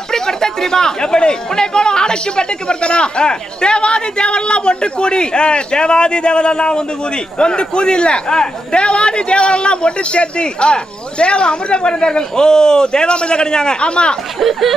எப்படி பிறந்த தெரியுமா? எப்படி? உன்னை போல ஆளுக்கு பெண்ணுக்கு பிறந்தனா? ஆ. தேவாதி தேவரெல்லாம் ஒன்று கூடி. தேவாதி தேவதெல்லாம் வந்து கூதி வந்து கூதி இல்ல. தேவாதி தேவரெல்லாம் ஒன்று சேர்த்து. தேவ அமிர்தம் பிறந்தார்கள் ஓ தேவாமிர்தம் கிடைச்சாங்க. ஆமா.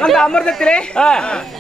அந்த அமிர்தத்திலே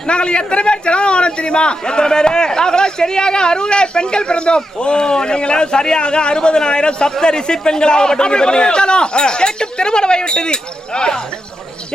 நாங்கள் எத்தனை பேர் ஜனனம் தெரியுமா? எத்தனை பேரு? நாங்களும் சரியாக அறுபதாயிரம் பெண்கள் பிறந்தோம். ஓ நீங்களே சரியாக அறுபதனாயிரம் சப்த ரிஷி பெண்களாக அப்படி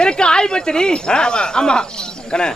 எனக்கு ஆய்வுச்சரி ஆமா. கண்ணே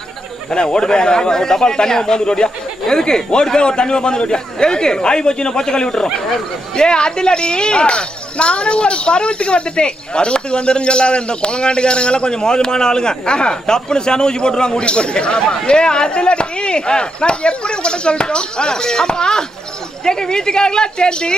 கண்ணே ஓடு போய். ஒரு டப்பால் தண்ணி ரோடியா எதுக்கு? ஓடு போய் ஒரு தண்ணி ரோடியா எதுக்கு? ஆய் போச்சு நான் பச்சை கழுவி விட்டுறோம். ஏ அதிலடி. நானும் ஒரு பருவத்துக்கு வந்துட்டேன். பருவத்துக்கு வந்துருன்னு சொல்லாத இந்த குளங்காண்டுக்காரங்க எல்லாம் கொஞ்சம் மோசமான ஆளுங்க. டப்புன்னு சென ஊசி போட்டுருவாங்க ஊடி போட்டு. ஏ அதுலடி. நான் எப்படி உங்ககிட்ட சொல்லட்டும்? அம்மா எங்க வீட்டுக்காரங்களாம் சேர்ந்து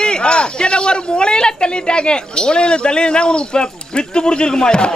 என்ன ஒரு மூலையில தள்ளிட்டாங்க. மூளையில தள்ளி இருந்தா உனக்கு பித்து பிடிச்சிருக்குமாயா?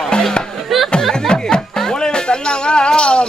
மூளையில தள்ளாம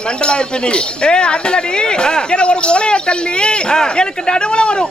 மெண்டல் ஆயிருப்ப நீ. ஏ அதுலடி. என்ன ஒரு மூலையில தள்ளி. எனக்கு நடுவுல ஒரு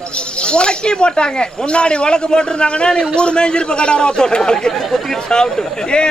உலக்கி போட்டாங்க. முன்னாடி வழக்கு போட்டிருந்தாங்கன்னா நீ ஊர் மேய்ஞ்சிருப்ப கடாரத்தோட குத்திக்கிட்டு சாப்பிட்டு ஏ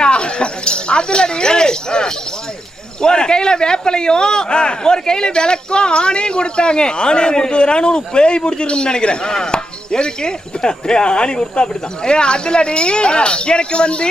அதுலடி. ஒரு கையில வேப்பலையும். ஒரு கையில விளக்கும் ஆணையும் கொடுத்தாங்க. ஆணையம் கொடுத்ததுனான்னு உனக்கு பேய் பிடிச்சிருக்குன்னு நினைக்கிறேன். எதுக்கு? ஆணி கொடுத்தா அப்படிதான் ஏ அதுலடி எனக்கு வந்து.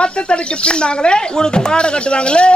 பத்து தடுக்கு பின்னாங்களே உனக்கு பாட கட்டுவாங்களே?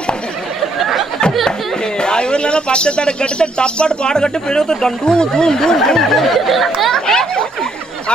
இவர்ல எல்லாம் பச்சை தடை கட்டு டப்பாடு பாட கட்டு பிழத்து டூம் டூம் டூம் டூம் டூம்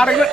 அடங்கு